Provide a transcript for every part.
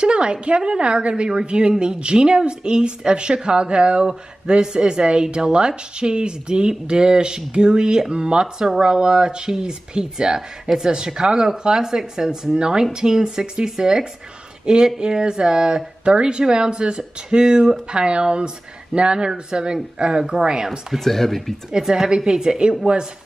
Tonight, Kevin and I are going to be reviewing the Gino's East of Chicago. This is a deluxe cheese deep dish gooey mozzarella cheese pizza. It's a Chicago classic since 1966. It is uh, 32 ounces, 2 pounds, 907 uh, grams. It's a heavy pizza. It's a heavy pizza. It was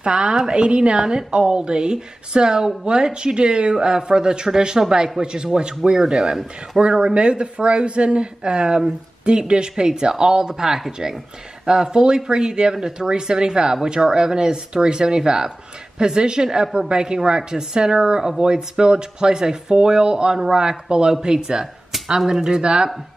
$5.89 at Aldi. So what you do uh, for the traditional bake, which is what we're doing, we're going to remove the frozen um, deep dish pizza, all the packaging. Uh, fully preheat the oven to 375, which our oven is 375. Position upper baking rack to center, avoid spillage, place a foil on rack below pizza. I'm to do that.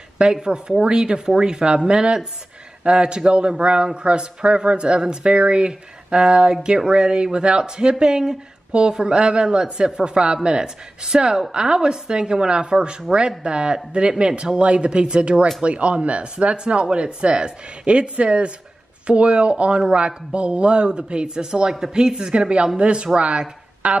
Bake for 40 to 45 minutes uh, to golden brown crust preference. Ovens vary. Uh, get ready without tipping. Pull from oven, let sit for five minutes. So I was thinking when I first read that, that it meant to lay the pizza directly on this. That's not what it says. It says foil on rack below the pizza. So like the pizza is going to be on this rack. I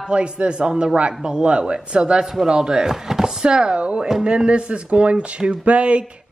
place this on the rack below it. So that's what I'll do. So, and then this is going to bake,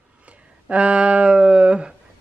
uh,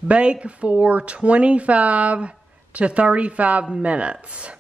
bake for 25 to 35 minutes.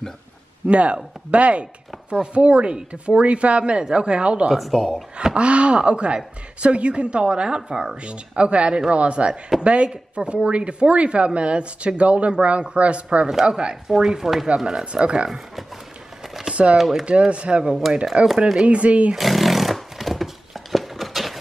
No. No, bake for 40 to 45 minutes. Okay, hold on. That's thawed. Ah, okay. So you can thaw it out first. Okay, I didn't realize that. Bake for 40 to 45 minutes to golden brown crust preference. Okay, 40 45 minutes. Okay. So it does have a way to open it easy.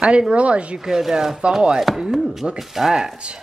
I didn't realize you could uh, thaw it. Ooh, look at that.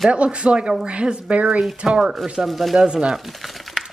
That looks like a raspberry tart or something, doesn't it?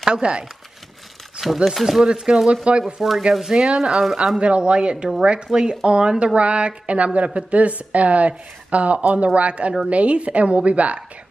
Okay. So this is what it's going to look like before it goes in. I'm, I'm going to lay it directly on the rack and I'm going to put this uh, uh, on the rack underneath and we'll be back.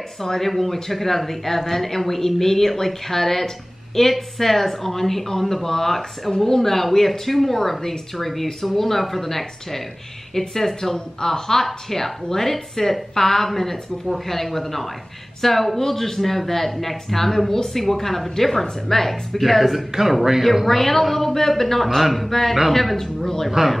Excited when we took it out of the oven and we immediately cut it. It says on on the box, and we'll know, we have two more of these to review, so we'll know for the next two. It says to a hot tip, let it sit five minutes before cutting with a knife. So we'll just know that next time and we'll see what kind of a difference it makes because because it kind of ran. it ran a little bit, but not Mine- too bad. mine- Kevin's really mine ran.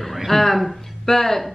really ran. Um, but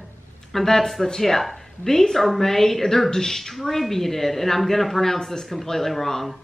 and that's the tip. These are made, they're distributed, and I'm gonna pronounce this completely wrong.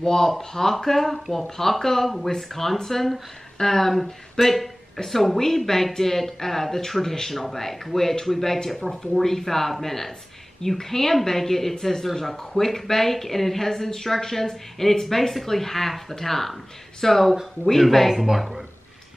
Waupaca, Waupaca, Wisconsin. Um, but so we baked it uh, the traditional bake, which we baked it for 45 minutes. You can bake it, it says there's a quick bake and it has instructions, and it's basically half the time. So we It involves baked. the microwave.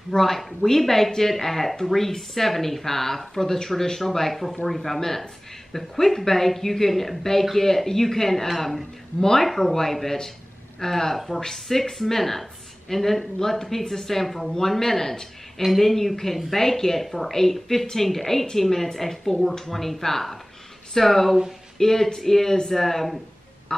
Right. We baked it at 375 for the traditional bake for 45 minutes. The quick bake, you can bake it, you can um, microwave it uh, for six minutes and then let the pizza stand for one minute. And then you can bake it for eight, 15 to 18 minutes at 425. So it is um, a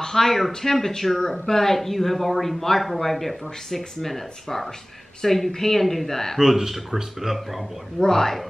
higher temperature, but you have already microwaved it for six minutes first. So you can do that. Really just to crisp it up, probably. Right.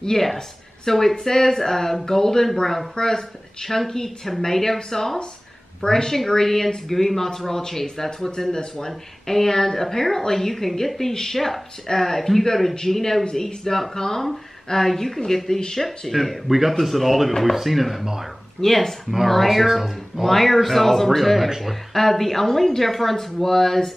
Yes. So it says uh, golden brown crust, chunky tomato sauce, fresh ingredients, gooey mozzarella cheese. That's what's in this one. And apparently you can get these shipped. Uh, if you go to ginoseast.com, uh, you can get these shipped to you. We got this at Aldi, but we've seen it at Meijer. Yes, Meijer Meijer. sells. All- Meijer sells them too. them. Uh, the only difference was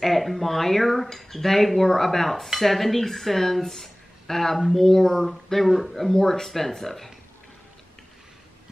at Meijer, they were about seventy cents uh, more. They were more expensive.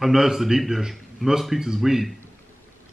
I've noticed the deep dish. Most pizzas we eat,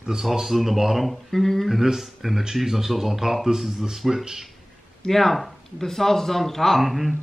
the sauce is in the bottom, Mm-hmm. and this and the cheese and stuff's on top. This is the switch. Yeah, the sauce is on the top. Mm-hmm.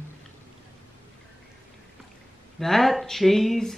That cheese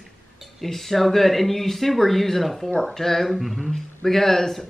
is so good, and you see we're using a fork too, Mm-hmm. because It's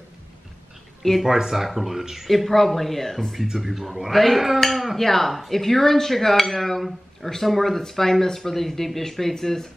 it probably sacrilege. it probably is. Some pizza people are going. They- ah! Yeah, if you're in Chicago or somewhere that's famous for these deep dish pizzas,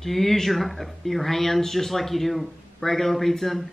do you use your your hands just like you do regular pizza.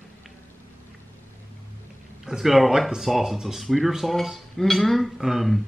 That's good. I like the sauce. It's a sweeter sauce. Mm-hmm. Um,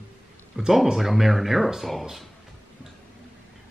it's almost like a marinara sauce.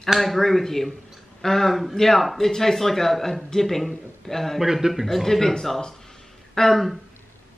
I agree with you. Um, yeah, it tastes like a, a dipping, uh, Like a dipping a sauce. dipping yeah. sauce. Um,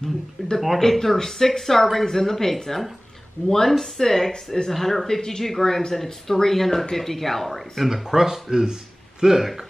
the, Okay. if there's six servings in the pizza, one sixth is 152 grams and it's 350 calories. And the crust is thick,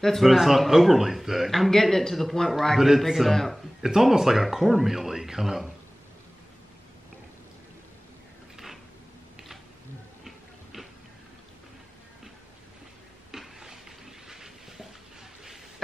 That's but what it's I, not overly thick. I'm getting it to the point where I but can pick it um, up. it's almost like a cornmeal-y kind of.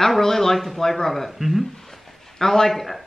I really like the flavor of it. Mm-hmm. I like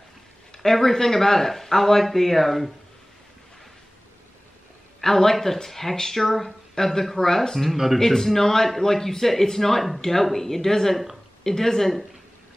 everything about it. I like the um, I like the texture of the crust. I do it's too. not like you said. It's not doughy. It doesn't. It doesn't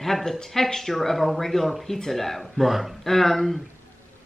have the texture of a regular pizza dough. Right. Um,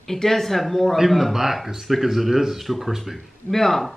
it does have more of Even a the back, as thick as it is, it's still crispy. yeah.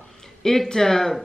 It uh,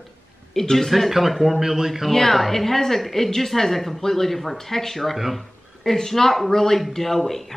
it Does just it taste has, kind of cornmeal-y? Kind of yeah. like a, it has a. It just has a completely different texture. yeah. It's not really doughy.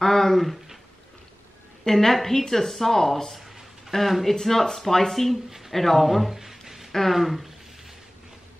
Um, and that pizza sauce, um, it's not spicy at all. Um,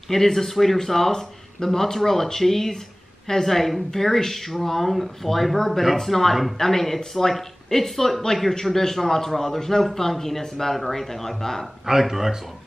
it is a sweeter sauce. The mozzarella cheese has a very strong flavor, but Yeah, it's not. good. I mean, it's like it's like like your traditional mozzarella. There's no funkiness about it or anything like that. I think they're excellent.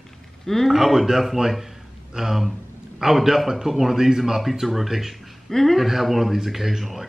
Mm-hmm. I would definitely, um, I would definitely put one of these in my pizza rotation Mm-hmm. and have one of these occasionally.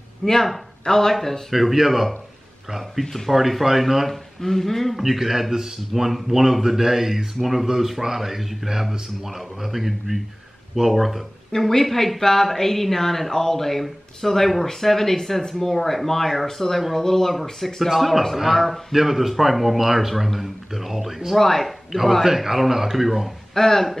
Yeah, I like this. So if you have a, uh pizza party Friday night, Mm-hmm. you could add this as one one of the days, one of those Fridays. You could have this in one of them. I think it'd be well worth it. And we paid five eighty nine at Aldi, so they were seventy cents more at Meijer, so they were a little over six But still dollars not at bad. Meijer. Yeah, but there's probably more Meijers around than, than Aldi's. Right, I would right. think. I don't know. I could be wrong. Um,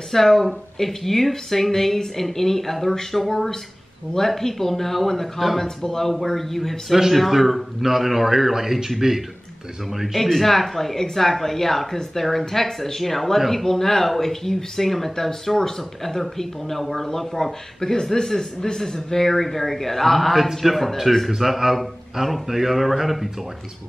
so if you've seen these in any other stores, let people know in the comments below where you have seen Especially if they're not in our area, like HEB. They sell them at Exactly, exactly, yeah, because they're in Texas. You know, let Yeah. people know if you've seen them at those stores, so other people know where to look for them. Because this is this is very very good. I, I It's different this. too, because I, I I don't think I've ever had a pizza like this before.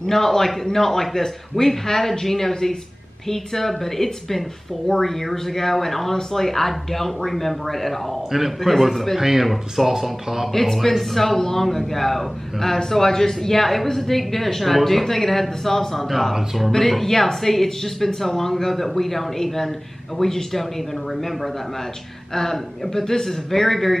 Not like not like this. We've had a Gino's East pizza, but it's been four years ago, and honestly, I don't remember it at all. And it probably wasn't a been- pan with the sauce on top. And It's been so stuff. long ago, Yeah. uh, so I just yeah, it was a deep dish, and I do a- think it had the sauce on Yeah, top. I but it, yeah, see, it's just been so long ago that we don't even we just don't even remember that much. Um, but this is very very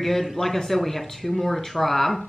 good. Like I said, we have two more to try,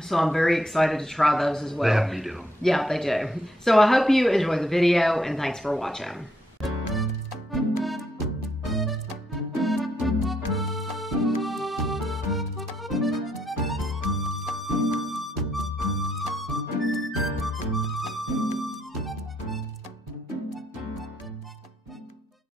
so I'm very excited to try those as well. They have meat in them. Yeah, they do. So I hope you enjoy the video and thanks for watching.